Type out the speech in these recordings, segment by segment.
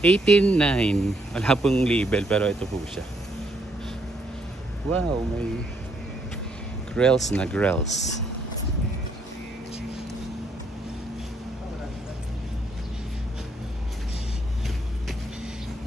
18.9. Wala pong label pero ito po siya. Wow, may grills na grills.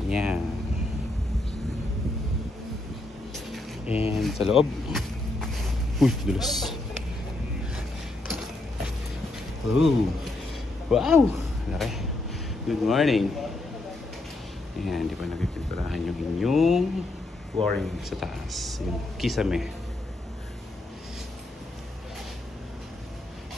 Yan. And sa loob. Uy, dulas. Oh. Wow! Good morning. Ayan, di ba nagpipinturahan yung inyong flooring sa taas. Yung kisame.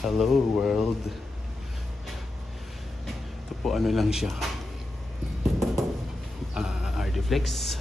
Hello world. Ito po ano lang siya. Ah, Ardiflex.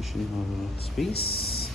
Additional space.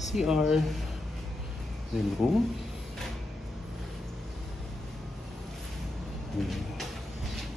CR. Then room.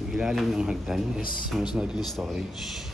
Yung ilalim ng hagdan is mas nagli storage.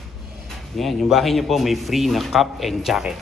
Yan, yung bahay niyo po may free na cup and jacket.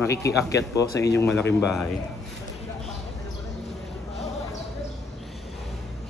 Makikiakyat po sa inyong malaking bahay.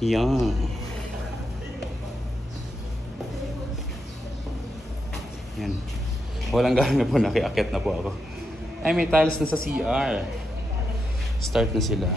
Yan. Yan. Walang gana po, nakiakyat na po ako. Ay, may tiles na sa CR. Start na sila.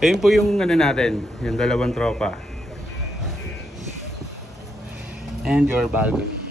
Ayun po yung ano natin, yung dalawang tropa. And your balcony.